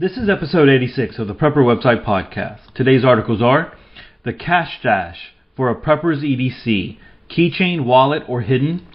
This is episode 86 of the Prepper Website Podcast. Today's articles are The Cash Stash for a Prepper's EDC, Keychain, Wallet, or Hidden?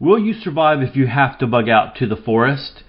Will you survive if you have to bug out to the forest?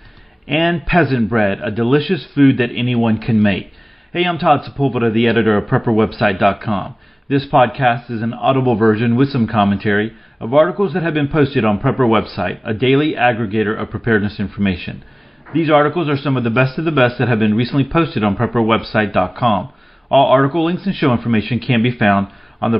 And Peasant Bread, a delicious food that anyone can make. Hey, I'm Todd Sepulveda, the editor of PrepperWebsite.com. This podcast is an audible version with some commentary of articles that have been posted on Prepper Website, a daily aggregator of preparedness information. These articles are some of the best of the best that have been recently posted on PrepperWebsite.com. All article links and show information can be found on the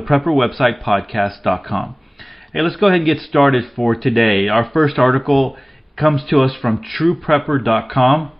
PrepperWebsitePodcast.com. Hey, let's go ahead and get started for today. Our first article comes to us from TruePrepper.com.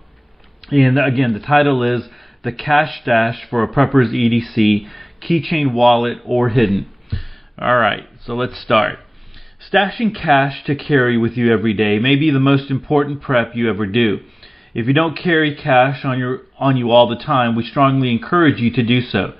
And again, the title is The Cash Stash for a Prepper's EDC keychain wallet, or hidden. Alright, so let's start. Stashing cash to carry with you every day may be the most important prep you ever do. If you don't carry cash on your on you all the time, we strongly encourage you to do so.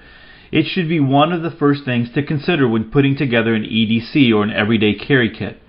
It should be one of the first things to consider when putting together an EDC or an everyday carry kit.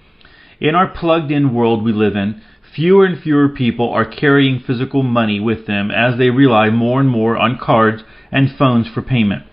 In our plugged in world we live in, fewer and fewer people are carrying physical money with them as they rely more and more on cards and phones for payment.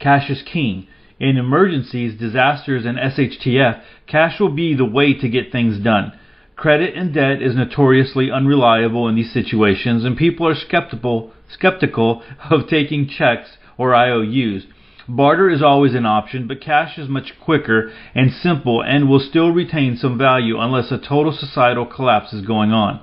Cash is king. In emergencies, disasters, and SHTF, cash will be the way to get things done. Credit and debt is notoriously unreliable in these situations, and people are skeptical skeptical of taking checks or IOUs. Barter is always an option, but cash is much quicker and simple and will still retain some value unless a total societal collapse is going on.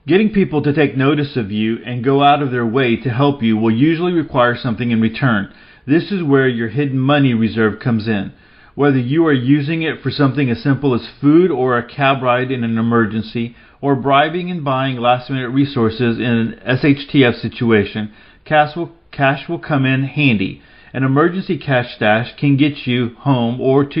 Getting people to take notice of you and go out of their way to help you will usually require something in return. This is where your hidden money reserve comes in. Whether you are using it for something as simple as food or a cab ride in an emergency, or bribing and buying last minute resources in an SHTF situation, cash will, cash will come in handy. An emergency cash stash can get you home or to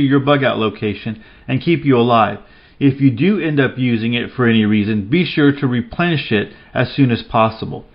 your bug out location and keep you alive. If you do end up using it for any reason, be sure to replenish it as soon as possible.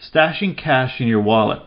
Stashing cash in your wallet.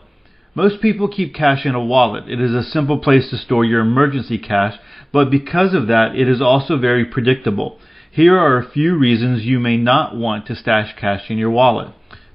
Most people keep cash in a wallet. It is a simple place to store your emergency cash, but because of that, it is also very predictable. Here are a few reasons you may not want to stash cash in your wallet.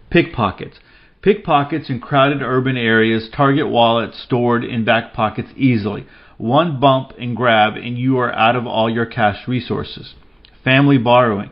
Pickpockets. Pickpockets in crowded urban areas target wallets stored in back pockets easily. One bump and grab and you are out of all your cash resources. Family borrowing.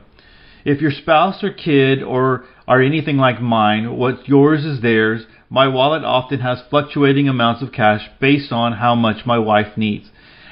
If your spouse or kid or are anything like mine, what's yours is theirs, my wallet often has fluctuating amounts of cash based on how much my wife needs.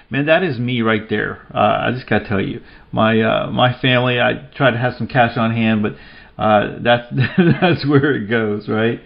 Man, that is me right there. Uh, I just gotta tell you, my uh, my family. I try to have some cash on hand, but uh, that's that's where it goes, right?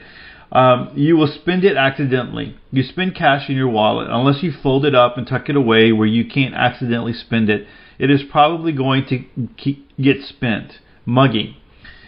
Um, you will spend it accidentally. You spend cash in your wallet unless you fold it up and tuck it away where you can't accidentally spend it. It is probably going to get spent. Mugging.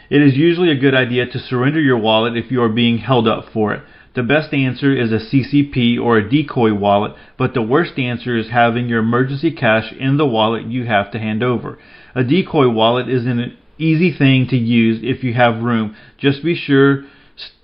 It is usually a good idea to surrender your wallet if you are being held up for it. The best answer is a CCP or a decoy wallet, but the worst answer is having your emergency cash in the wallet you have to hand over. A decoy wallet is an easy thing to use if you have room. Just be sure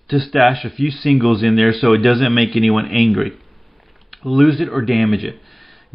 to stash a few singles in there so it doesn't make anyone angry. Lose it or damage it.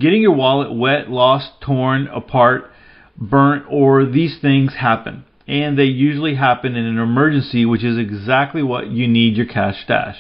Getting your wallet wet, lost, torn apart, burnt, or these things happen and they usually happen in an emergency, which is exactly what you need your cash stash.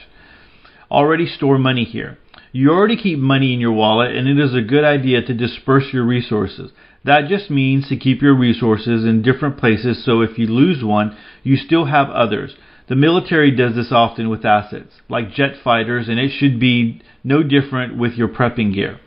Already store money here. You already keep money in your wallet, and it is a good idea to disperse your resources. That just means to keep your resources in different places so if you lose one, you still have others. The military does this often with assets, like jet fighters, and it should be no different with your prepping gear.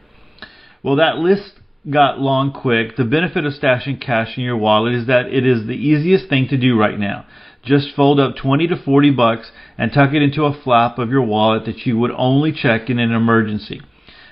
Well, that list got long quick, the benefit of stashing cash in your wallet is that it is the easiest thing to do right now. Just fold up 20 to 40 bucks and tuck it into a flap of your wallet that you would only check in an emergency.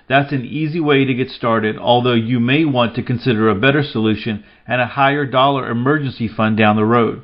That's an easy way to get started, although you may want to consider a better solution and a higher dollar emergency fund down the road.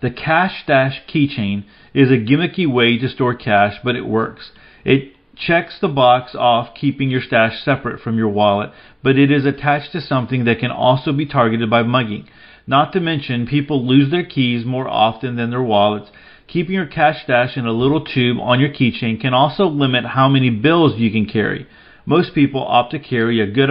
The Cash Stash keychain is a gimmicky way to store cash, but it works. It checks the box off keeping your stash separate from your wallet, but it is attached to something that can also be targeted by mugging. Not to mention, people lose their keys more often than their wallets. Keeping your cash stash in a little tube on your keychain can also limit how many bills you can carry. Most people opt to carry a good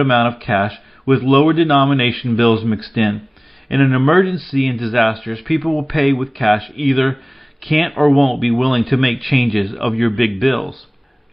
amount of cash with lower denomination bills mixed in. In an emergency and disasters, people will pay with cash either can't or won't be willing to make changes of your big bills.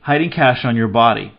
Hiding cash on your body.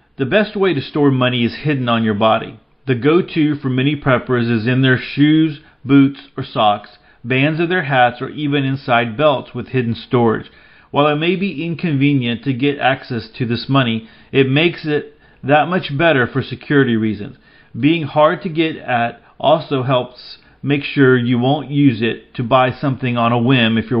The best way to store money is hidden on your body. The go to for many preppers is in their shoes, boots, or socks, bands of their hats, or even inside belts with hidden storage. While it may be inconvenient to get access to this money, it makes it that much better for security reasons. Being hard to get at also helps make sure you won't use it to buy something on a whim if your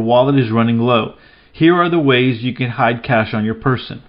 wallet is running low. Here are the ways you can hide cash on your person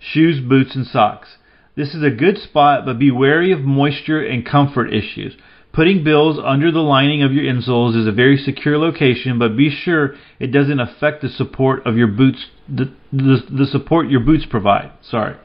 shoes, boots, and socks. This is a good spot, but be wary of moisture and comfort issues. Putting bills under the lining of your insoles is a very secure location, but be sure it doesn't affect the support of your boots, the, the, the support your boots provide. Sorry.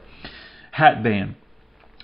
Hat band.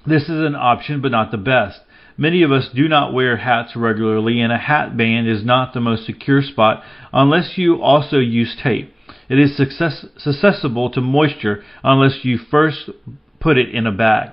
This is an option, but not the best. Many of us do not wear hats regularly, and a hat band is not the most secure spot unless you also use tape. It is success- susceptible to moisture unless you first put it in a bag.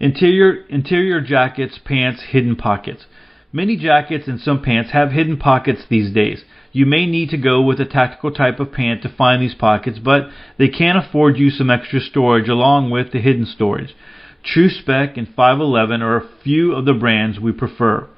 Interior, interior jackets, pants, hidden pockets. Many jackets and some pants have hidden pockets these days. You may need to go with a tactical type of pant to find these pockets, but they can afford you some extra storage along with the hidden storage. Tru-Spec and 511 are a few of the brands we prefer.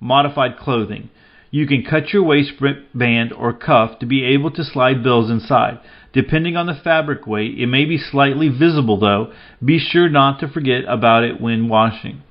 Modified clothing. You can cut your waistband or cuff to be able to slide bills inside. Depending on the fabric weight, it may be slightly visible though. Be sure not to forget about it when washing.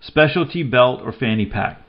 Specialty belt or fanny pack.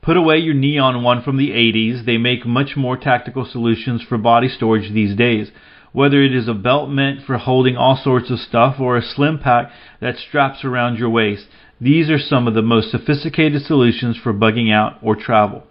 Put away your neon one from the 80s. They make much more tactical solutions for body storage these days. Whether it is a belt meant for holding all sorts of stuff or a slim pack that straps around your waist, these are some of the most sophisticated solutions for bugging out or travel.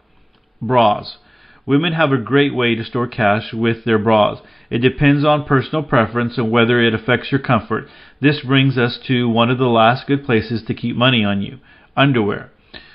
Bras. Women have a great way to store cash with their bras. It depends on personal preference and whether it affects your comfort. This brings us to one of the last good places to keep money on you underwear.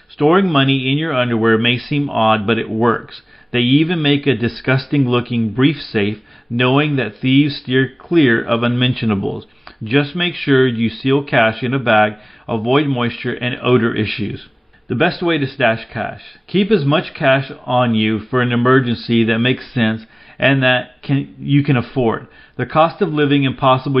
Storing money in your underwear may seem odd, but it works. They even make a disgusting looking brief safe, knowing that thieves steer clear of unmentionables. Just make sure you seal cash in a bag, avoid moisture and odor issues. The best way to stash cash. Keep as much cash on you for an emergency that makes sense and that can, you can afford. The cost of living and possible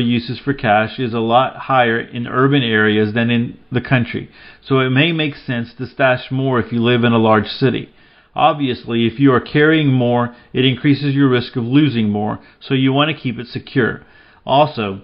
uses for cash is a lot higher in urban areas than in the country, so it may make sense to stash more if you live in a large city. Obviously, if you are carrying more, it increases your risk of losing more, so you want to keep it secure. Also,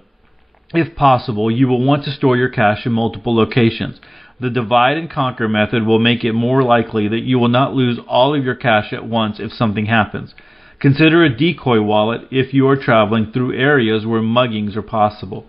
if possible, you will want to store your cash in multiple locations. The divide and conquer method will make it more likely that you will not lose all of your cash at once if something happens. Consider a decoy wallet if you are traveling through areas where muggings are possible.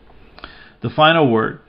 The final word.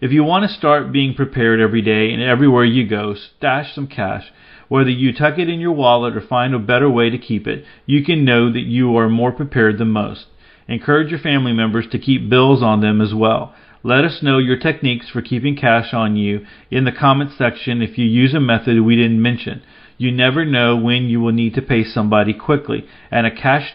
If you want to start being prepared every day and everywhere you go, stash some cash. Whether you tuck it in your wallet or find a better way to keep it, you can know that you are more prepared than most. Encourage your family members to keep bills on them as well. Let us know your techniques for keeping cash on you in the comments section if you use a method we didn't mention. You never know when you will need to pay somebody quickly, and a cash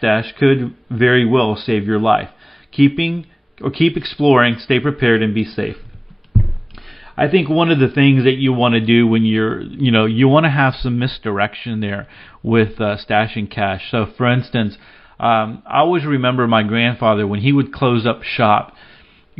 dash could very well save your life. Keeping or keep exploring, stay prepared and be safe. I think one of the things that you want to do when you're, you know, you want to have some misdirection there with uh, stashing cash. So, for instance, um, I always remember my grandfather when he would close up shop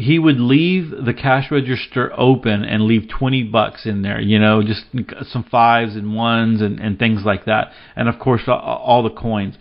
he would leave the cash register open and leave 20 bucks in there, you know, just some fives and ones and, and things like that. And of course, all the coins.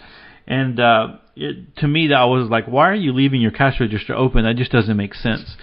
And, uh, it, to me, that was like, why are you leaving your cash register open? That just doesn't make sense.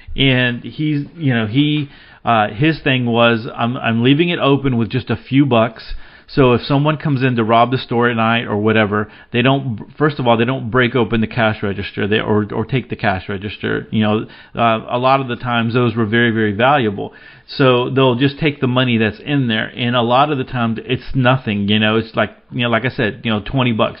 And he's, you know, he, uh, his thing was, I'm, I'm leaving it open with just a few bucks so if someone comes in to rob the store at night or whatever, they don't. First of all, they don't break open the cash register, they or or take the cash register. You know, uh, a lot of the times those were very very valuable. So they'll just take the money that's in there, and a lot of the times it's nothing. You know, it's like you know, like I said, you know, twenty bucks,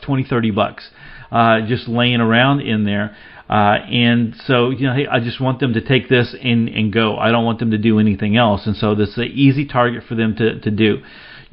twenty thirty bucks, uh, just laying around in there. Uh, and so, you know, hey, I just want them to take this and, and go. I don't want them to do anything else. And so this is an easy target for them to, to do.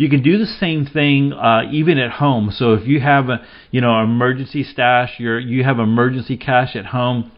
You can do the same thing uh, even at home. So if you have a you know emergency stash, you you have emergency cash at home,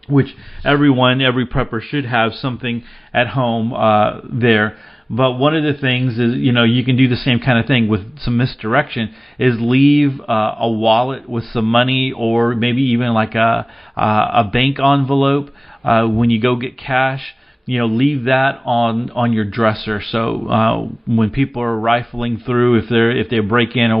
which everyone, every prepper should have something at home uh, there. But one of the things is, you know, you can do the same kind of thing with some misdirection. Is leave uh, a wallet with some money, or maybe even like a uh, a bank envelope uh, when you go get cash you know leave that on on your dresser. So uh when people are rifling through if they're if they break in or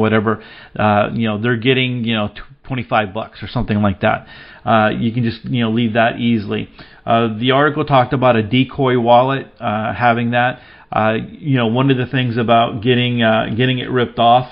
whatever uh you know they're getting you know 25 bucks or something like that. Uh you can just you know leave that easily. Uh the article talked about a decoy wallet uh having that. Uh you know one of the things about getting uh getting it ripped off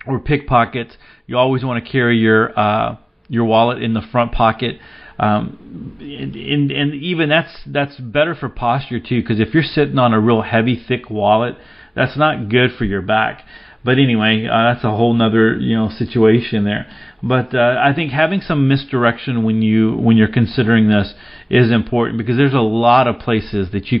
or pickpockets. You always want to carry your uh your wallet in the front pocket um, and, and even that's that's better for posture too, because if you're sitting on a real heavy, thick wallet, that's not good for your back. But anyway, uh, that's a whole nother you know situation there. But uh, I think having some misdirection when you when you're considering this is important because there's a lot of places that you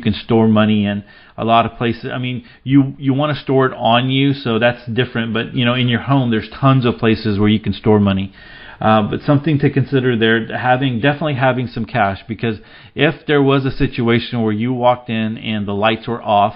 can store money in. A lot of places. I mean, you you want to store it on you, so that's different. But you know, in your home, there's tons of places where you can store money. Uh, but something to consider there, having definitely having some cash because if there was a situation where you walked in and the lights were off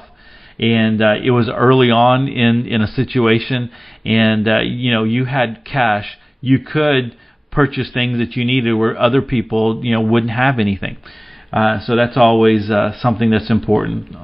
and uh, it was early on in in a situation and uh, you know you had cash, you could purchase things that you needed where other people you know wouldn't have anything. Uh, so that's always uh, something that's important.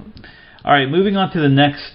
All right, moving on to the next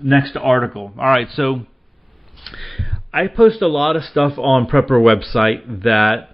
next article. All right, so I post a lot of stuff on Prepper website that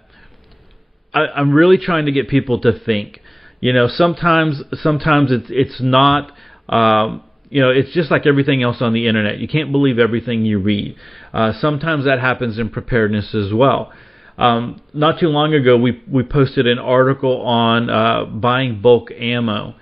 I, I'm really trying to get people to think. You know, sometimes sometimes it's it's not. Um, you know, it's just like everything else on the internet. You can't believe everything you read. Uh, sometimes that happens in preparedness as well. Um, not too long ago, we we posted an article on uh, buying bulk ammo,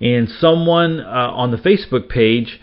and someone uh, on the Facebook page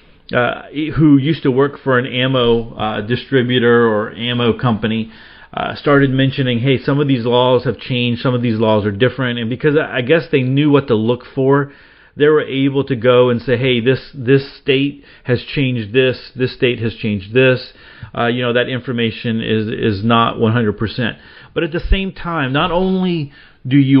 uh, who used to work for an ammo uh, distributor or ammo company uh, started mentioning, hey, some of these laws have changed, some of these laws are different, and because I guess they knew what to look for, they were able to go and say, hey, this this state has changed this, this state has changed this. Uh, you know that information is is not 100%. But at the same time, not only do you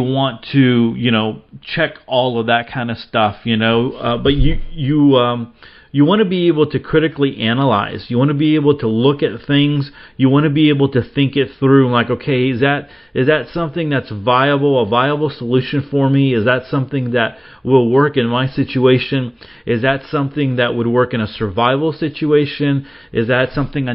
want to you know check all of that kind of stuff, you know, uh, but you you um, you want to be able to critically analyze. You want to be able to look at things. You want to be able to think it through. Like, okay, is that is that something that's viable, a viable solution for me? Is that something that will work in my situation? Is that something that would work in a survival situation? Is that something I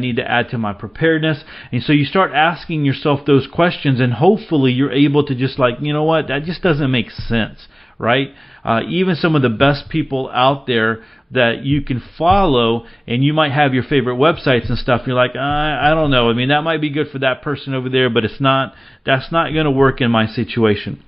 need to add to my preparedness? And so you start asking yourself those questions, and hopefully you're able to just like, you know what, that just doesn't make sense right? Uh, even some of the best people out there that you can follow, and you might have your favorite websites and stuff. You're like, I, I don't know. I mean, that might be good for that person over there, but it's not. That's not going to work in my situation.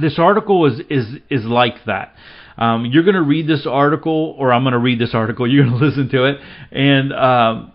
This article is is is like that. Um, you're going to read this article, or I'm going to read this article. You're going to listen to it, and um,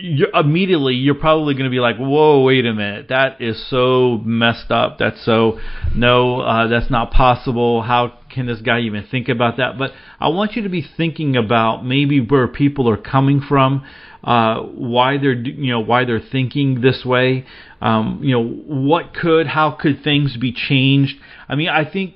you're, immediately you're probably going to be like, "Whoa, wait a minute, that is so messed up. That's so no, uh, that's not possible. How can this guy even think about that?" But I want you to be thinking about maybe where people are coming from, uh, why they're you know why they're thinking this way. Um, you know, what could, how could things be changed? I mean, I think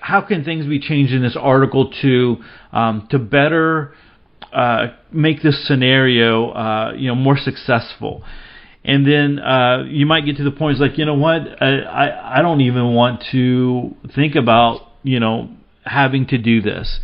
how can things be changed in this article to um, to better uh, make this scenario uh, you know more successful. And then uh, you might get to the point it's like you know what I, I I don't even want to think about you know having to do this.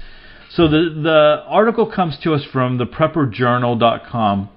So the the article comes to us from the prepperjournal.com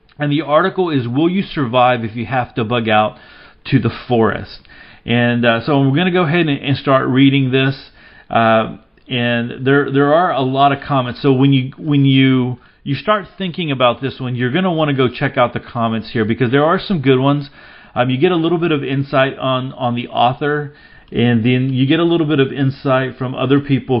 and the article is will you survive if you have to bug out to the forest? And uh, so we're going to go ahead and, and start reading this. Uh, and there there are a lot of comments. So when you when you you start thinking about this one, you're going to want to go check out the comments here because there are some good ones. Um, you get a little bit of insight on on the author, and then you get a little bit of insight from other people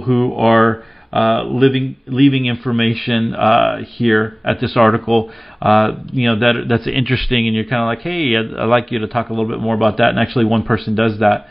who are uh, living leaving information uh, here at this article. Uh, you know that that's interesting, and you're kind of like, hey, I'd, I'd like you to talk a little bit more about that. And actually, one person does that.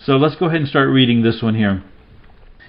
So let's go ahead and start reading this one here.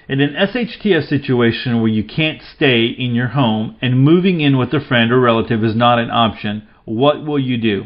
In an SHTF situation where you can't stay in your home and moving in with a friend or relative is not an option, what will you do?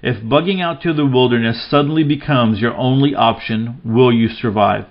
If bugging out to the wilderness suddenly becomes your only option, will you survive?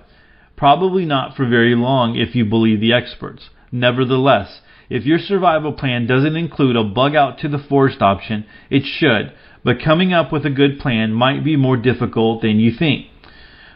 Probably not for very long if you believe the experts. Nevertheless, if your survival plan doesn't include a bug out to the forest option, it should, but coming up with a good plan might be more difficult than you think.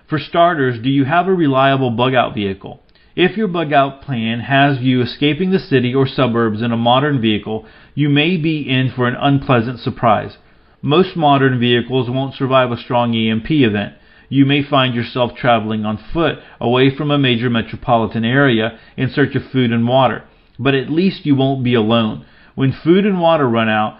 For starters, do you have a reliable bug out vehicle? If your bug out plan has you escaping the city or suburbs in a modern vehicle, you may be in for an unpleasant surprise. Most modern vehicles won't survive a strong EMP event. You may find yourself traveling on foot away from a major metropolitan area in search of food and water. But at least you won't be alone. When food and water run out,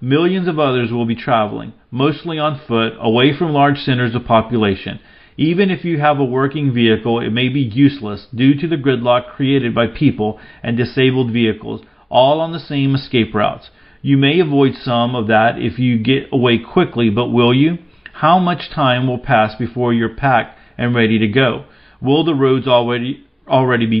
millions of others will be traveling, mostly on foot, away from large centers of population. Even if you have a working vehicle, it may be useless due to the gridlock created by people and disabled vehicles, all on the same escape routes. You may avoid some of that if you get away quickly, but will you? How much time will pass before you're packed and ready to go? Will the roads already already be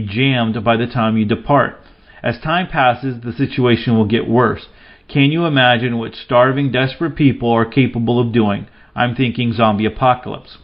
jammed by the time you depart? As time passes, the situation will get worse. Can you imagine what starving, desperate people are capable of doing? I'm thinking zombie apocalypse.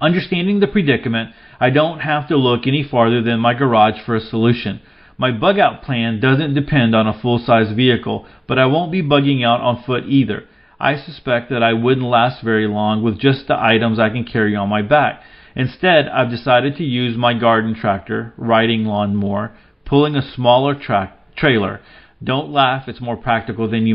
Understanding the predicament, I don't have to look any farther than my garage for a solution. My bug out plan doesn't depend on a full size vehicle, but I won't be bugging out on foot either. I suspect that I wouldn't last very long with just the items I can carry on my back. Instead, I've decided to use my garden tractor, riding lawn mower, pulling a smaller tra- trailer. Don't laugh, it's more practical than you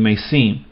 may seem.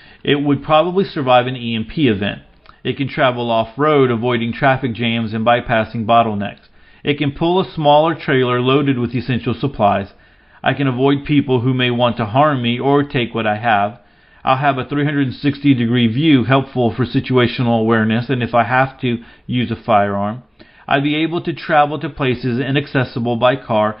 It would probably survive an EMP event. It can travel off road, avoiding traffic jams and bypassing bottlenecks. It can pull a smaller trailer loaded with essential supplies. I can avoid people who may want to harm me or take what I have. I'll have a 360 degree view helpful for situational awareness and if I have to use a firearm. I'd be able to travel to places inaccessible by car,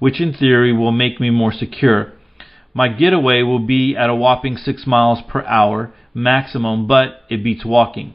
which in theory will make me more secure. My getaway will be at a whopping 6 miles per hour maximum, but it beats walking.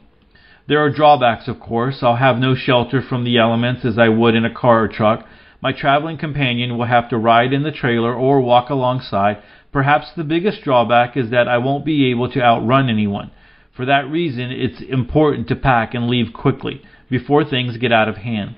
There are drawbacks, of course. I'll have no shelter from the elements as I would in a car or truck. My traveling companion will have to ride in the trailer or walk alongside. Perhaps the biggest drawback is that I won't be able to outrun anyone. For that reason, it's important to pack and leave quickly, before things get out of hand.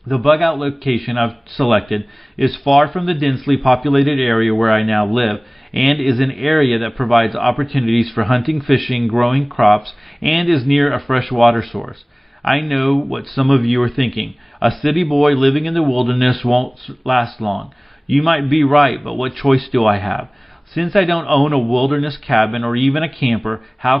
The bug out location I've selected is far from the densely populated area where I now live and is an area that provides opportunities for hunting, fishing, growing crops, and is near a fresh water source. I know what some of you are thinking. A city boy living in the wilderness won't last long. You might be right, but what choice do I have? Since I don't own a wilderness cabin or even a camper, how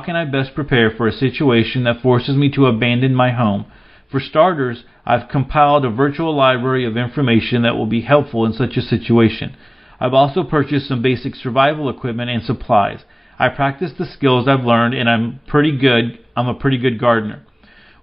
can I best prepare for a situation that forces me to abandon my home? For starters, I've compiled a virtual library of information that will be helpful in such a situation. I've also purchased some basic survival equipment and supplies. I practice the skills I've learned and I'm pretty good I'm a pretty good gardener.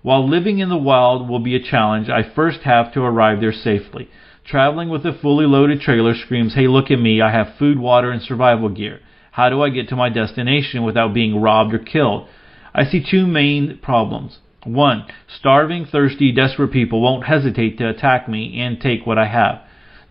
While living in the wild will be a challenge, I first have to arrive there safely. Traveling with a fully loaded trailer screams, "Hey, look at me. I have food, water, and survival gear. How do I get to my destination without being robbed or killed?" I see two main problems. One, starving, thirsty, desperate people won't hesitate to attack me and take what I have.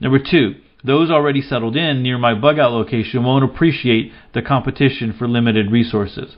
Number two, those already settled in near my bug out location won't appreciate the competition for limited resources.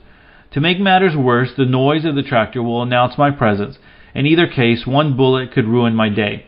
To make matters worse, the noise of the tractor will announce my presence. In either case, one bullet could ruin my day.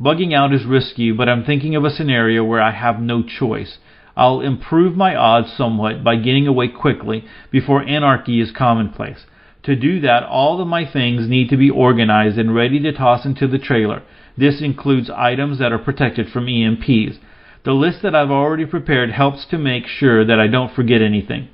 Bugging out is risky, but I'm thinking of a scenario where I have no choice. I'll improve my odds somewhat by getting away quickly before anarchy is commonplace. To do that, all of my things need to be organized and ready to toss into the trailer. This includes items that are protected from EMPs. The list that I've already prepared helps to make sure that I don't forget anything.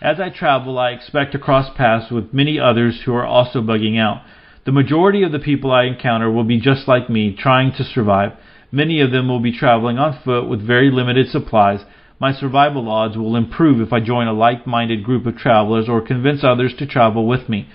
As I travel, I expect to cross paths with many others who are also bugging out. The majority of the people I encounter will be just like me, trying to survive. Many of them will be traveling on foot with very limited supplies, my survival odds will improve if I join a like minded group of travelers or convince others to travel with me.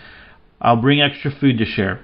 I'll bring extra food to share.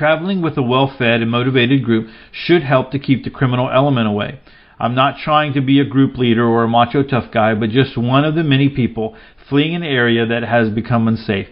Traveling with a well fed and motivated group should help to keep the criminal element away. I'm not trying to be a group leader or a macho tough guy, but just one of the many people fleeing an area that has become unsafe.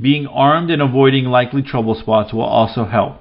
Being armed and avoiding likely trouble spots will also help.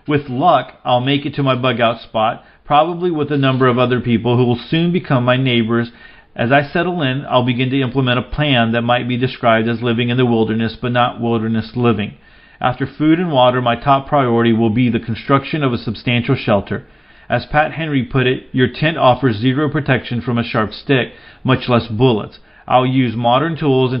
With luck, I'll make it to my bug out spot, probably with a number of other people who will soon become my neighbors. As I settle in, I'll begin to implement a plan that might be described as living in the wilderness, but not wilderness living. After food and water, my top priority will be the construction of a substantial shelter. As Pat Henry put it, your tent offers zero protection from a sharp stick, much less bullets. I'll use modern tools and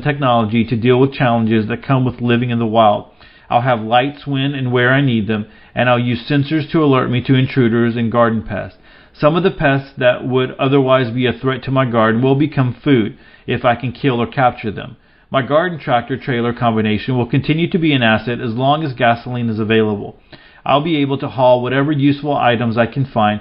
technology to deal with challenges that come with living in the wild. I'll have lights when and where I need them, and I'll use sensors to alert me to intruders and garden pests. Some of the pests that would otherwise be a threat to my garden will become food if I can kill or capture them. My garden tractor trailer combination will continue to be an asset as long as gasoline is available. I'll be able to haul whatever useful items I can find,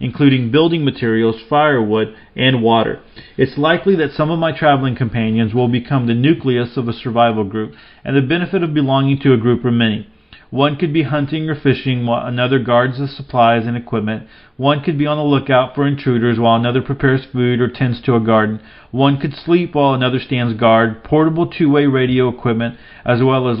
including building materials, firewood, and water. It's likely that some of my traveling companions will become the nucleus of a survival group, and the benefit of belonging to a group are many. One could be hunting or fishing while another guards the supplies and equipment. One could be on the lookout for intruders while another prepares food or tends to a garden. One could sleep while another stands guard. Portable two-way radio equipment as well as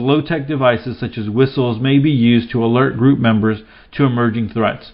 low-tech devices such as whistles may be used to alert group members to emerging threats.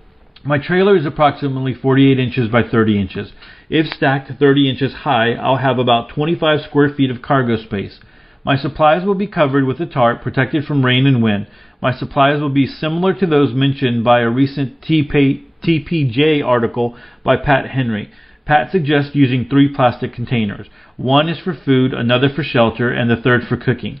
My trailer is approximately 48 inches by 30 inches. If stacked 30 inches high, I'll have about 25 square feet of cargo space. My supplies will be covered with a tarp protected from rain and wind. My supplies will be similar to those mentioned by a recent TPJ article by Pat Henry. Pat suggests using three plastic containers. One is for food, another for shelter, and the third for cooking,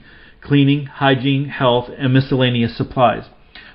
cleaning, hygiene, health, and miscellaneous supplies.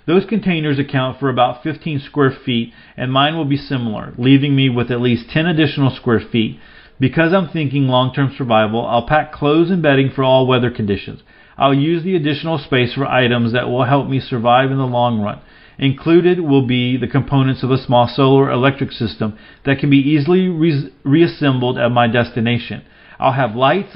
Those containers account for about 15 square feet, and mine will be similar, leaving me with at least 10 additional square feet. Because I'm thinking long-term survival, I'll pack clothes and bedding for all weather conditions. I'll use the additional space for items that will help me survive in the long run. Included will be the components of a small solar electric system that can be easily re- reassembled at my destination. I'll have lights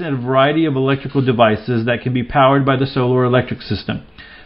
and a variety of electrical devices that can be powered by the solar electric system.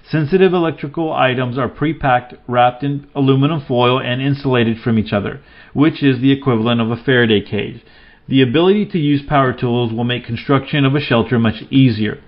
Sensitive electrical items are pre-packed, wrapped in aluminum foil, and insulated from each other, which is the equivalent of a Faraday cage. The ability to use power tools will make construction of a shelter much easier.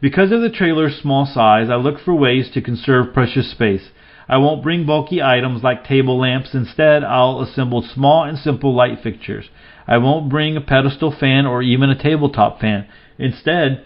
Because of the trailer's small size, I look for ways to conserve precious space. I won't bring bulky items like table lamps. Instead, I'll assemble small and simple light fixtures. I won't bring a pedestal fan or even a tabletop fan. Instead,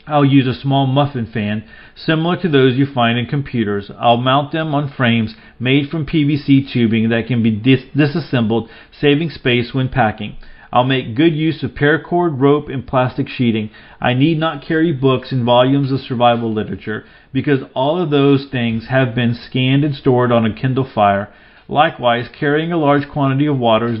I'll use a small muffin fan, similar to those you find in computers. I'll mount them on frames made from PVC tubing that can be dis- disassembled, saving space when packing. I'll make good use of paracord, rope, and plastic sheeting. I need not carry books and volumes of survival literature because all of those things have been scanned and stored on a Kindle Fire. Likewise, carrying a large quantity of water is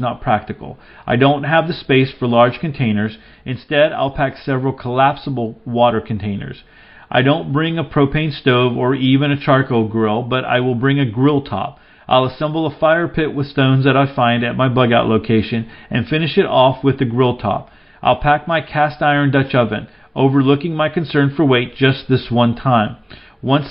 not practical. I don't have the space for large containers. Instead, I'll pack several collapsible water containers. I don't bring a propane stove or even a charcoal grill, but I will bring a grill top. I'll assemble a fire pit with stones that I find at my bug out location and finish it off with the grill top. I'll pack my cast iron Dutch oven, overlooking my concern for weight just this one time. Once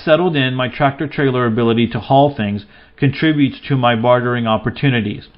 settled in, my tractor trailer ability to haul things contributes to my bartering opportunities.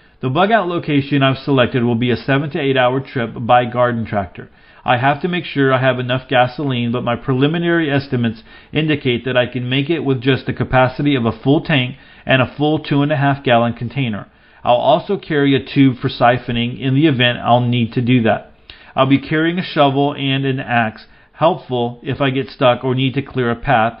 The bug out location I've selected will be a 7 to 8 hour trip by garden tractor. I have to make sure I have enough gasoline, but my preliminary estimates indicate that I can make it with just the capacity of a full tank and a full two and a half gallon container. I'll also carry a tube for siphoning in the event I'll need to do that. I'll be carrying a shovel and an axe, helpful if I get stuck or need to clear a path,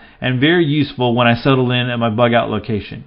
and very useful when I settle in at my bug out location.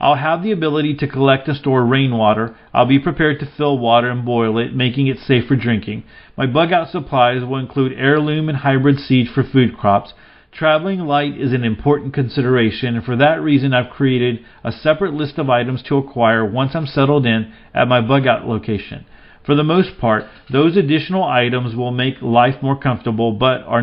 I'll have the ability to collect and store rainwater. I'll be prepared to fill water and boil it, making it safe for drinking. My bug out supplies will include heirloom and hybrid seeds for food crops. Traveling light is an important consideration, and for that reason, I've created a separate list of items to acquire once I'm settled in at my bug out location. For the most part, those additional items will make life more comfortable but are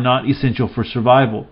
not essential for survival.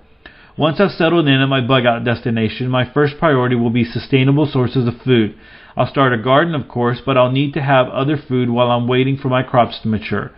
Once I've settled in at my bug out destination, my first priority will be sustainable sources of food. I'll start a garden, of course, but I'll need to have other food while I'm waiting for my crops to mature.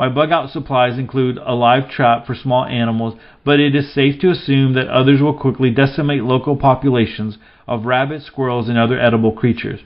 My bug out supplies include a live trap for small animals, but it is safe to assume that others will quickly decimate local populations of rabbits, squirrels, and other edible creatures.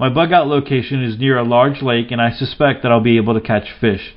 My bug out location is near a large lake, and I suspect that I'll be able to catch fish.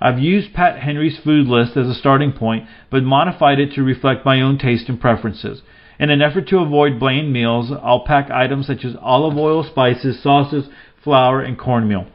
I've used Pat Henry's food list as a starting point, but modified it to reflect my own taste and preferences. In an effort to avoid bland meals, I'll pack items such as olive oil, spices, sauces, flour, and cornmeal.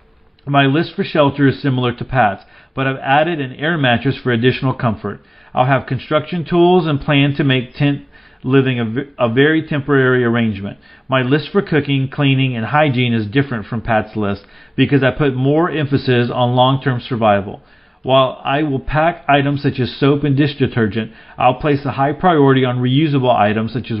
My list for shelter is similar to Pat's, but I've added an air mattress for additional comfort. I'll have construction tools and plan to make tent living a, a very temporary arrangement. My list for cooking, cleaning, and hygiene is different from Pat's list because I put more emphasis on long-term survival. While I will pack items such as soap and dish detergent, I'll place a high priority on reusable items such as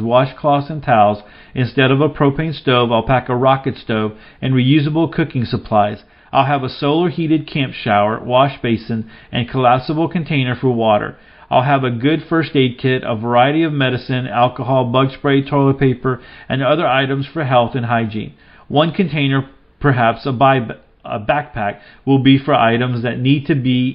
washcloths and towels. Instead of a propane stove, I'll pack a rocket stove and reusable cooking supplies. I'll have a solar heated camp shower, wash basin, and collapsible container for water. I'll have a good first aid kit, a variety of medicine, alcohol, bug spray, toilet paper, and other items for health and hygiene. One container, perhaps a, buy, a backpack, will be for items that need to be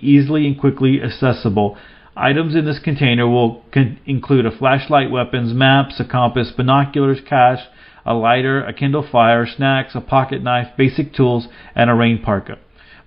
easily and quickly accessible. Items in this container will con- include a flashlight, weapons, maps, a compass, binoculars, cash, a lighter, a Kindle Fire, snacks, a pocket knife, basic tools, and a rain parka.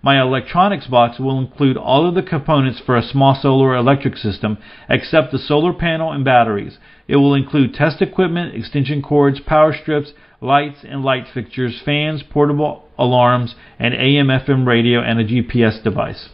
My electronics box will include all of the components for a small solar electric system except the solar panel and batteries. It will include test equipment, extension cords, power strips, lights and light fixtures, fans, portable alarms, an AM FM radio, and a GPS device.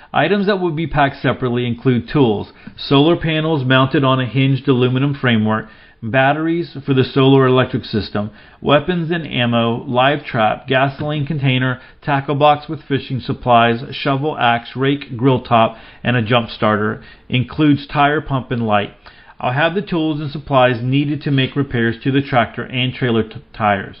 Items that will be packed separately include tools, solar panels mounted on a hinged aluminum framework, batteries for the solar electric system, weapons and ammo, live trap, gasoline container, tackle box with fishing supplies, shovel, axe, rake, grill top, and a jump starter. Includes tire pump and light. I'll have the tools and supplies needed to make repairs to the tractor and trailer t- tires.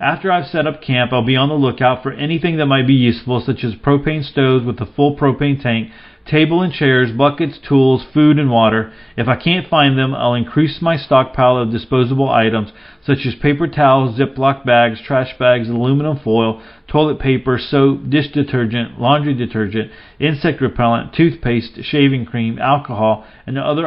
After I've set up camp, I'll be on the lookout for anything that might be useful, such as propane stoves with a full propane tank table and chairs, buckets, tools, food, and water. If I can't find them, I'll increase my stockpile of disposable items such as paper towels, Ziploc bags, trash bags, aluminum foil, toilet paper, soap, dish detergent, laundry detergent, insect repellent, toothpaste, shaving cream, alcohol, and other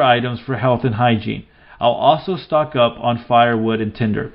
items for health and hygiene. I'll also stock up on firewood and tinder.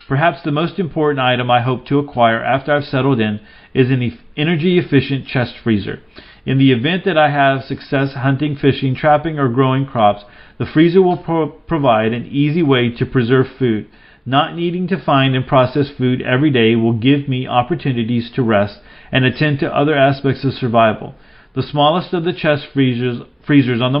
Perhaps the most important item I hope to acquire after I've settled in is an energy efficient chest freezer. In the event that I have success hunting, fishing, trapping, or growing crops, the freezer will pro- provide an easy way to preserve food. Not needing to find and process food every day will give me opportunities to rest and attend to other aspects of survival. The smallest of the chest freezers, freezers on the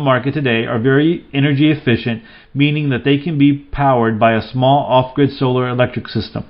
market today are very energy efficient, meaning that they can be powered by a small off-grid solar electric system.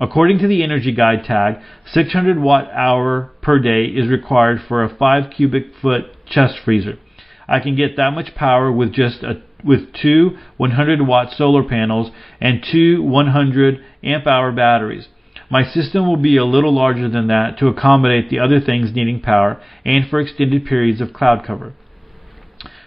According to the Energy Guide tag, 600 watt hour per day is required for a 5 cubic foot chest freezer. I can get that much power with just a with two 100 watt solar panels and two 100 amp hour batteries. My system will be a little larger than that to accommodate the other things needing power and for extended periods of cloud cover.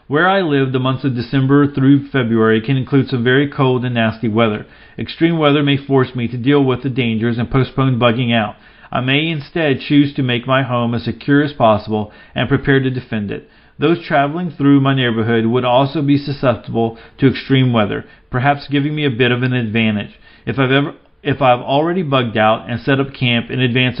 Where I live, the months of December through February can include some very cold and nasty weather. Extreme weather may force me to deal with the dangers and postpone bugging out. I may instead choose to make my home as secure as possible and prepare to defend it. Those traveling through my neighborhood would also be susceptible to extreme weather, perhaps giving me a bit of an advantage. If I've ever if I've already bugged out and set up camp in advance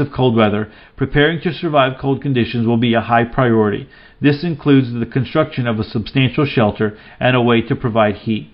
of cold weather, preparing to survive cold conditions will be a high priority. This includes the construction of a substantial shelter and a way to provide heat.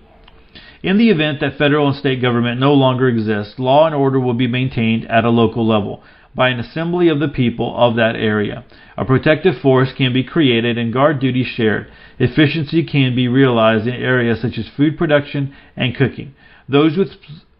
In the event that federal and state government no longer exists, law and order will be maintained at a local level by an assembly of the people of that area. A protective force can be created and guard duties shared. Efficiency can be realized in areas such as food production and cooking. Those with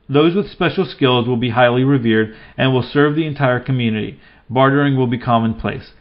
those with special skills will be highly revered and will serve the entire community. Bartering will be commonplace.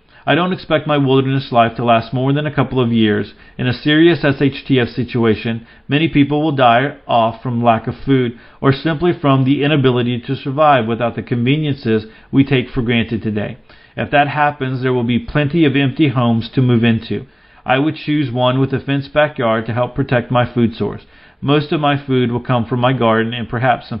I don't expect my wilderness life to last more than a couple of years. In a serious SHTF situation, many people will die off from lack of food or simply from the inability to survive without the conveniences we take for granted today. If that happens, there will be plenty of empty homes to move into. I would choose one with a fenced backyard to help protect my food source. Most of my food will come from my garden and perhaps some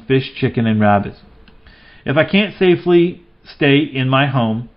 fish, chicken, and rabbits. If I can't safely stay in my home,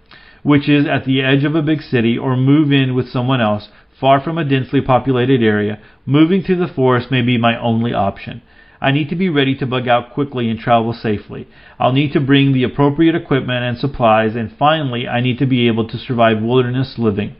which is at the edge of a big city, or move in with someone else, far from a densely populated area, moving to the forest may be my only option. I need to be ready to bug out quickly and travel safely. I'll need to bring the appropriate equipment and supplies, and finally, I need to be able to survive wilderness living.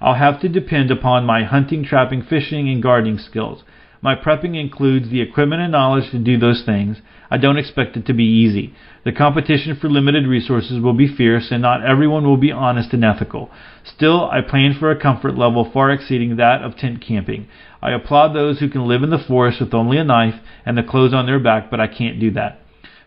I'll have to depend upon my hunting, trapping, fishing, and gardening skills. My prepping includes the equipment and knowledge to do those things. I don't expect it to be easy. The competition for limited resources will be fierce, and not everyone will be honest and ethical. Still, I plan for a comfort level far exceeding that of tent camping. I applaud those who can live in the forest with only a knife and the clothes on their back, but I can't do that.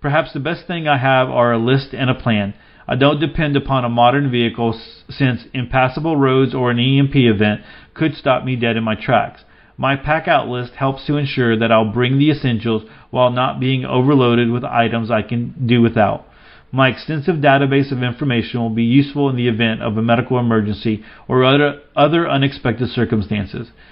Perhaps the best thing I have are a list and a plan. I don't depend upon a modern vehicle since impassable roads or an EMP event could stop me dead in my tracks. My pack out list helps to ensure that I'll bring the essentials while not being overloaded with items I can do without. My extensive database of information will be useful in the event of a medical emergency or other, other unexpected circumstances.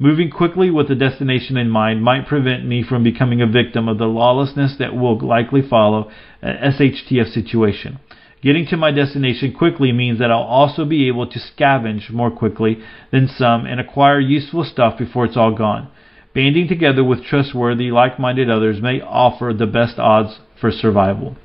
Moving quickly with a destination in mind might prevent me from becoming a victim of the lawlessness that will likely follow a SHTF situation. Getting to my destination quickly means that I'll also be able to scavenge more quickly than some and acquire useful stuff before it's all gone. Banding together with trustworthy, like minded others may offer the best odds for survival.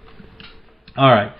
Alright,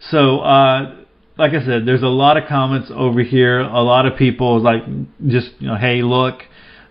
so, uh, like I said, there's a lot of comments over here. A lot of people like just, you know, hey, look,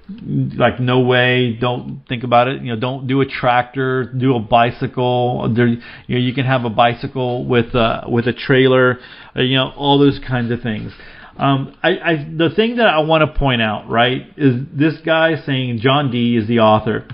like no way don't think about it. You know don't do a tractor do a bicycle. There you know you can have a bicycle with a with a trailer uh, you know all those kinds of things. Um i i the thing that i want to point out right is this guy saying john d is the author.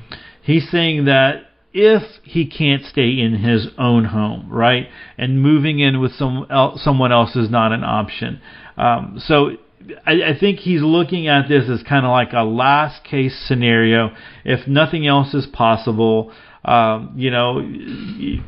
He's saying that if he can't stay in his own home right and moving in with some el- someone else is not an option. Um so I, I think he's looking at this as kind of like a last case scenario. If nothing else is possible, um, you know, you,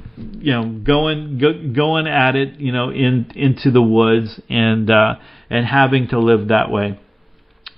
know, going go, going at it, you know, in into the woods and uh, and having to live that way.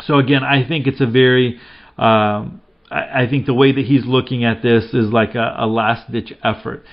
So again, I think it's a very um, I, I think the way that he's looking at this is like a, a last ditch effort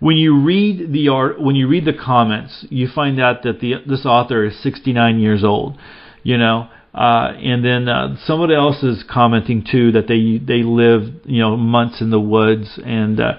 when you read the art, when you read the comments, you find out that the this author is 69 years old you know. Uh, and then uh, somebody else is commenting too that they they live you know months in the woods and uh,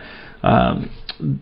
um,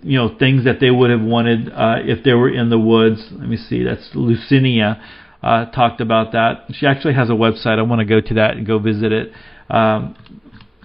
you know things that they would have wanted uh, if they were in the woods. Let me see, that's Lucinia uh, talked about that. She actually has a website. I want to go to that and go visit it. Um,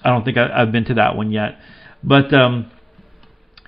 I don't think I, have been to that one yet, but um,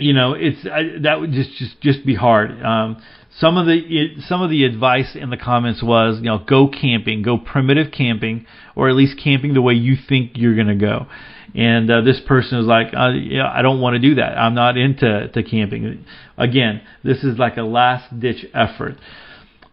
you know it's I, that would just just just be hard. Um, some of the some of the advice in the comments was, you know, go camping, go primitive camping, or at least camping the way you think you're going to go. And uh, this person is like, uh, yeah, I don't want to do that. I'm not into to camping. Again, this is like a last ditch effort.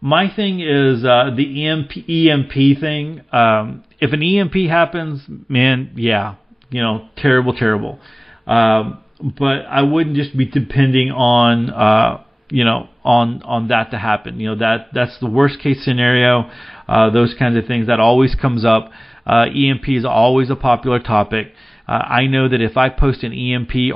My thing is uh, the EMP, EMP thing. Um, if an EMP happens, man, yeah, you know, terrible, terrible. Um, but I wouldn't just be depending on uh, you know on on that to happen. You know that that's the worst case scenario. Uh, those kinds of things that always comes up. Uh, EMP is always a popular topic. Uh, I know that if I post an EMP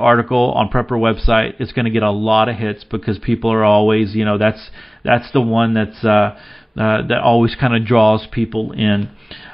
article on Prepper website, it's going to get a lot of hits because people are always, you know, that's that's the one that's uh, uh, that always kind of draws people in.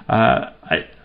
Uh,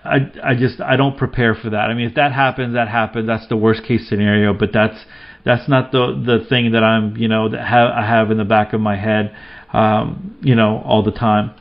I, I just I don't prepare for that. I mean, if that happens, that happens. That's the worst case scenario, but that's that's not the the thing that I'm you know that have, I have in the back of my head um, you know all the time.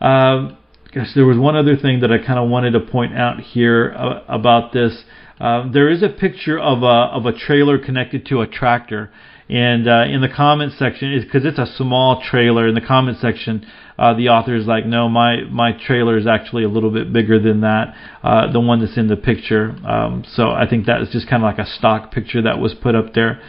Um, guess there was one other thing that I kind of wanted to point out here uh, about this. Uh, there is a picture of a of a trailer connected to a tractor, and uh, in the comment section, because it's a small trailer, in the comment section, uh, the author is like, no, my my trailer is actually a little bit bigger than that, uh, the one that's in the picture. Um, so I think that is just kind of like a stock picture that was put up there.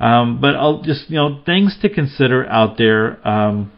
Um, but I'll just you know things to consider out there. Um,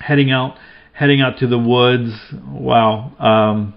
heading out, heading out to the woods. Wow. Um,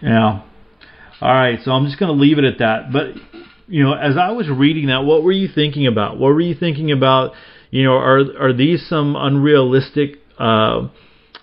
yeah. All right. So I'm just going to leave it at that. But you know, as I was reading that, what were you thinking about? What were you thinking about? You know, are are these some unrealistic uh,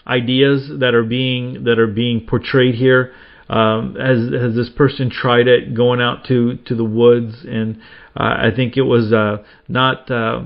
ideas that are being that are being portrayed here? Um, has has this person tried it going out to to the woods and uh, I think it was uh, not uh,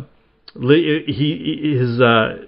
he his uh,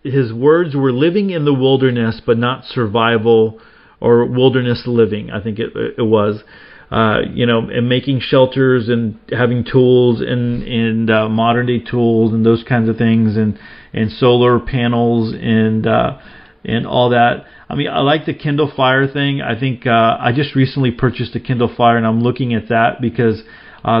his words were living in the wilderness but not survival or wilderness living I think it it was uh, you know, and making shelters and having tools and and uh, modern day tools and those kinds of things and and solar panels and uh, and all that. I mean, I like the Kindle Fire thing. I think uh, I just recently purchased a Kindle Fire, and I'm looking at that because uh,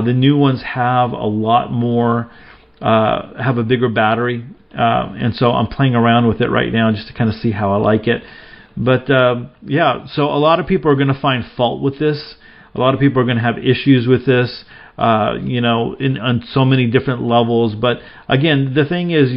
the new ones have a lot more, uh, have a bigger battery, uh, and so I'm playing around with it right now just to kind of see how I like it. But um, yeah, so a lot of people are going to find fault with this. A lot of people are going to have issues with this. Uh, you know, in on so many different levels. But again, the thing is,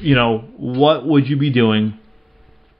you know, what would you be doing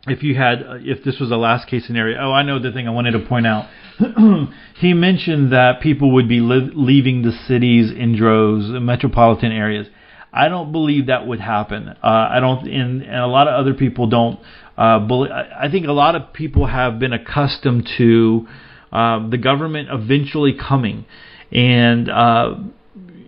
if you had if this was a last case scenario? Oh, I know the thing I wanted to point out. he mentioned that people would be li- leaving the cities in droves, metropolitan areas. I don't believe that would happen. Uh, I don't, and, and a lot of other people don't. Uh, believe, I think a lot of people have been accustomed to uh, the government eventually coming, and uh,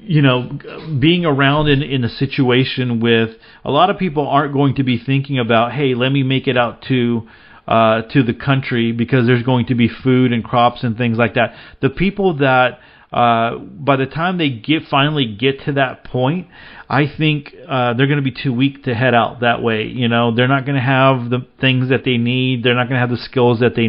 you know, being around in in a situation with a lot of people aren't going to be thinking about, hey, let me make it out to uh, to the country because there's going to be food and crops and things like that. The people that uh, by the time they get finally get to that point, I think uh, they're going to be too weak to head out that way. You know, they're not going to have the things that they need. They're not going to have the skills that they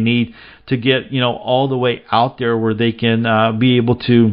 need to get you know all the way out there where they can uh, be able to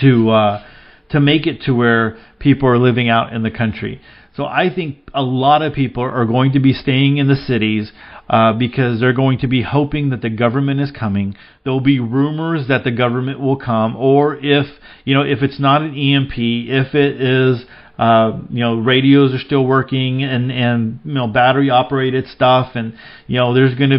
to uh, to make it to where people are living out in the country. So I think a lot of people are going to be staying in the cities uh, because they're going to be hoping that the government is coming. There will be rumors that the government will come, or if you know if it's not an EMP, if it is uh, you know radios are still working and and you know battery operated stuff, and you know there's going to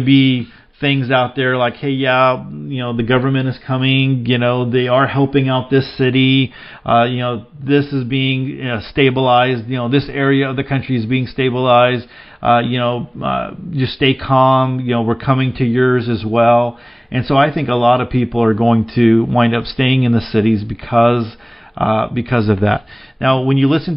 be things out there like, hey, yeah, you know, the government is coming, you know, they are helping out this city, uh, you know, this is being you know, stabilized, you know, this area of the country is being stabilized, uh, you know, uh, just stay calm, you know, we're coming to yours as well. And so I think a lot of people are going to wind up staying in the cities because uh, because of that. Now, when you listen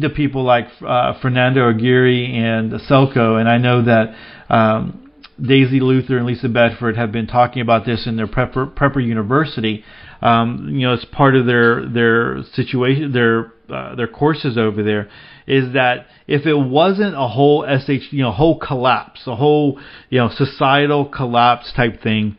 to people like uh, Fernando Aguirre and Selco, and I know that um, Daisy Luther and Lisa Bedford have been talking about this in their prepper, prepper university. Um, you know, it's part of their their situation, their uh, their courses over there. Is that if it wasn't a whole sh, you know, whole collapse, a whole you know societal collapse type thing,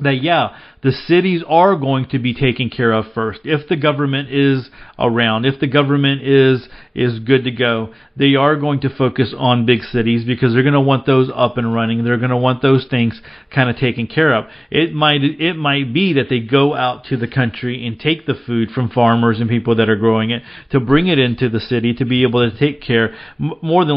that yeah, the cities are going to be taken care of first. If the government is around, if the government is is good to go, they are going to focus on big cities because they're going to want those up and running. They're going to want those things kind of taken care of. It might it might be that they go out to the country and take the food from farmers and people that are growing it to bring it into the city to be able to take care more than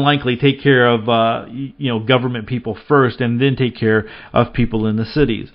likely take care of uh, you know government people first and then take care of people in the cities.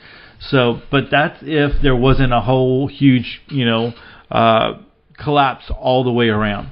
So, but that's if there wasn't a whole huge, you know, uh, collapse all the way around.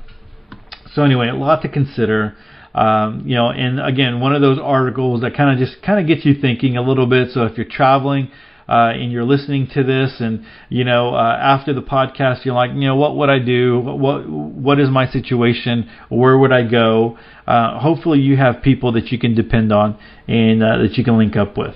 So anyway, a lot to consider. Um, you know, and again, one of those articles that kind of just kind of gets you thinking a little bit. So if you're traveling uh, and you're listening to this, and you know, uh, after the podcast, you're like, you know, what would I do? What what is my situation? Where would I go? Uh, hopefully, you have people that you can depend on and uh, that you can link up with.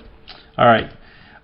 All right.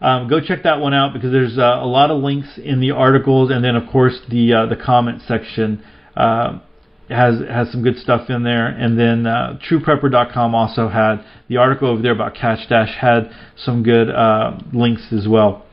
Um, go check that one out because there's uh, a lot of links in the articles, and then of course the uh, the comment section uh, has has some good stuff in there. And then uh, TruePrepper.com also had the article over there about Cash Stash had some good uh, links as well.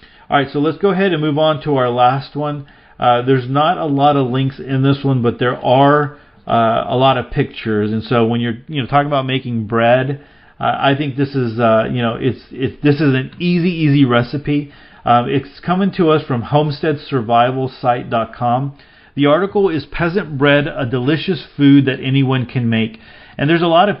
All right, so let's go ahead and move on to our last one. Uh, there's not a lot of links in this one, but there are a lot of pictures. And so when you're you know talking about making bread, I think this is uh, you know it's it, this is an easy easy recipe. Um, it's coming to us from HomesteadSurvivalSite.com. The article is Peasant Bread, a delicious food that anyone can make. And there's a lot of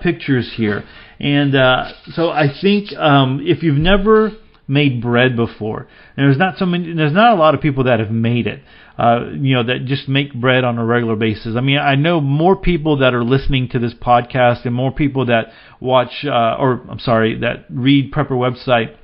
pictures here. And uh, so I think um, if you've never made bread before, and there's not so many, there's not a lot of people that have made it uh, you know, that just make bread on a regular basis. I mean, I know more people that are listening to this podcast and more people that watch, uh, or I'm sorry, that read Prepper website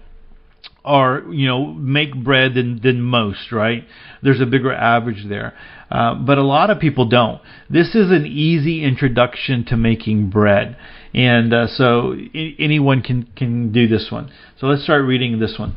are you know make bread than than most right? There's a bigger average there uh, but a lot of people don't this is an easy introduction to making bread and uh, so I- anyone can can do this one so let's start reading this one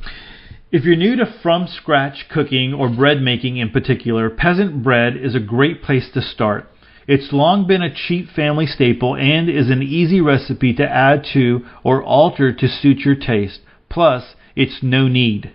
if you're new to from scratch cooking or bread making in particular, peasant bread is a great place to start. It's long been a cheap family staple and is an easy recipe to add to or alter to suit your taste. Plus, it's no knead.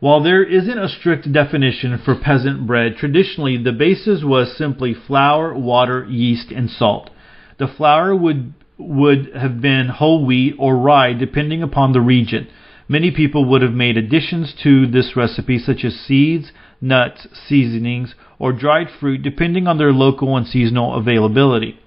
While there isn't a strict definition for peasant bread, traditionally the basis was simply flour, water, yeast, and salt. The flour would would have been whole wheat or rye depending upon the region. Many people would have made additions to this recipe such as seeds, nuts, seasonings, or dried fruit depending on their local and seasonal availability.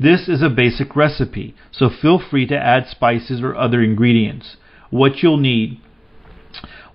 This is a basic recipe, so feel free to add spices or other ingredients. What you'll need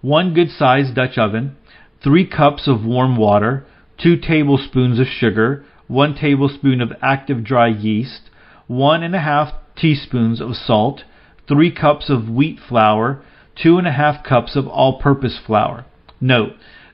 1 good sized Dutch oven, 3 cups of warm water, 2 tablespoons of sugar, 1 tablespoon of active dry yeast, 1 and a half teaspoons of salt, 3 cups of wheat flour, 2 and a half cups of all purpose flour. Note,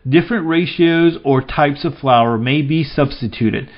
different ratios or types of flour may be substituted.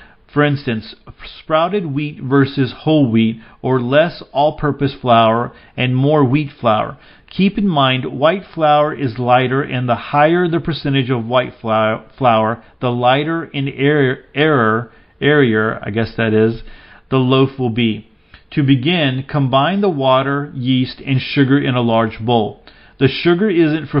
For instance, sprouted wheat versus whole wheat, or less all purpose flour and more wheat flour. Keep in mind, white flour is lighter, and the higher the percentage of white flour, the lighter error, airier, I guess that is, the loaf will be. To begin, combine the water, yeast, and sugar in a large bowl. The sugar isn't for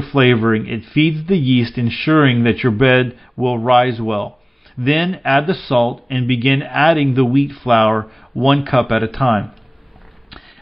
flavoring, it feeds the yeast, ensuring that your bread will rise well. Then add the salt and begin adding the wheat flour one cup at a time.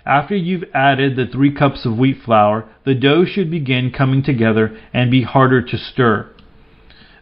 After you've added the three cups of wheat flour, the dough should begin coming together and be harder to stir.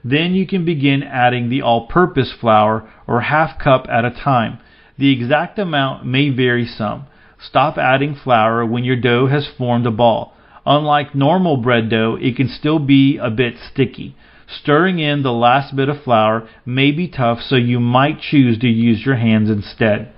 Then you can begin adding the all purpose flour or half cup at a time. The exact amount may vary some. Stop adding flour when your dough has formed a ball. Unlike normal bread dough, it can still be a bit sticky. Stirring in the last bit of flour may be tough, so you might choose to use your hands instead.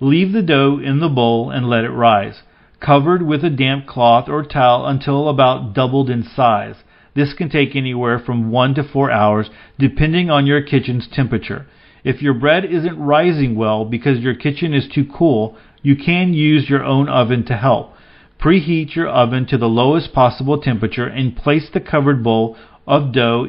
Leave the dough in the bowl and let it rise, covered with a damp cloth or towel until about doubled in size. This can take anywhere from one to four hours, depending on your kitchen's temperature. If your bread isn't rising well because your kitchen is too cool, you can use your own oven to help. Preheat your oven to the lowest possible temperature and place the covered bowl of dough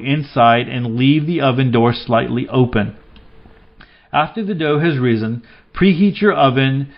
inside and leave the oven door slightly open. After the dough has risen, preheat your oven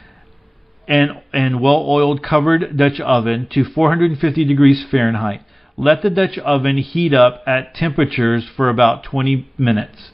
and, and well oiled covered Dutch oven to 450 degrees Fahrenheit. Let the Dutch oven heat up at temperatures for about 20 minutes.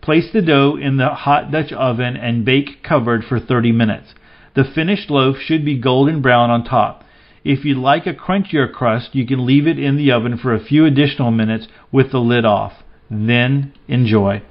Place the dough in the hot Dutch oven and bake covered for 30 minutes. The finished loaf should be golden brown on top. If you'd like a crunchier crust, you can leave it in the oven for a few additional minutes with the lid off. Then enjoy.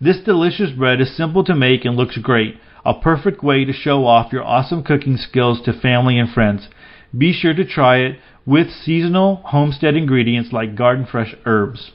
This delicious bread is simple to make and looks great. A perfect way to show off your awesome cooking skills to family and friends. Be sure to try it with seasonal homestead ingredients like garden fresh herbs.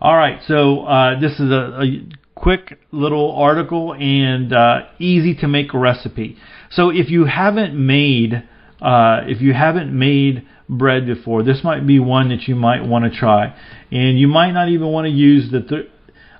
All right, so uh, this is a, a quick little article and uh, easy to make recipe. So if you haven't made uh, if you haven't made bread before, this might be one that you might want to try, and you might not even want to use the. Th-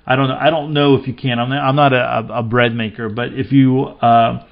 I don't know. I don't know if you can. I'm not, I'm not a, a bread maker, but if you uh,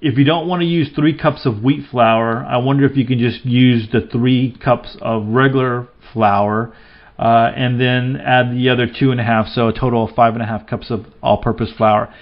if you don't want to use three cups of wheat flour, I wonder if you can just use the three cups of regular flour uh, and then add the other two and a half, so a total of five and a half cups of all-purpose flour.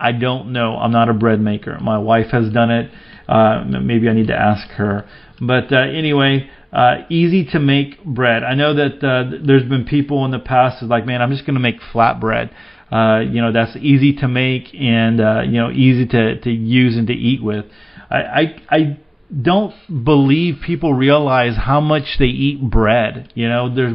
I don't know. I'm not a bread maker. My wife has done it. Uh, maybe I need to ask her. But uh, anyway, uh, easy to make bread. I know that uh, there's been people in the past who's like, man, I'm just going to make flatbread. Uh, you know, that's easy to make and uh, you know easy to to use and to eat with. I I, I don't believe people realize how much they eat bread. You know, there's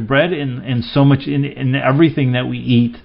bread in, in so much in in everything that we eat.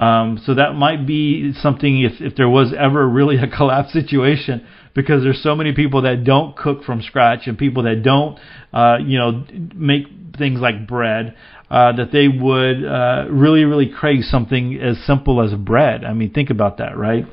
Um, so that might be something if if there was ever really a collapse situation because there's so many people that don't cook from scratch and people that don't uh, you know make things like bread uh, that they would uh, really really crave something as simple as bread. I mean, think about that, right?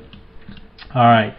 All right.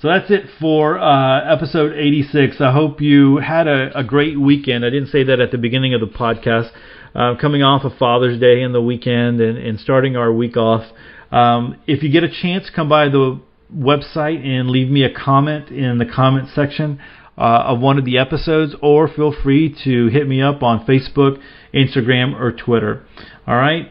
So that's it for uh, episode 86. I hope you had a, a, great weekend. I didn't say that at the beginning of the podcast. Uh, coming off of Father's Day and the weekend and, and starting our week off. Um, if you get a chance, come by the website and leave me a comment in the comment section. uh, of one of the episodes, or feel free to hit me up on Facebook, Instagram, or Twitter. All right,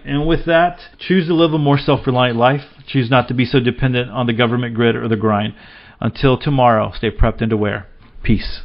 and with that, choose to live a more self reliant life. Choose not to be so dependent on the government grid or the grind. Until tomorrow, stay prepped and aware. Peace.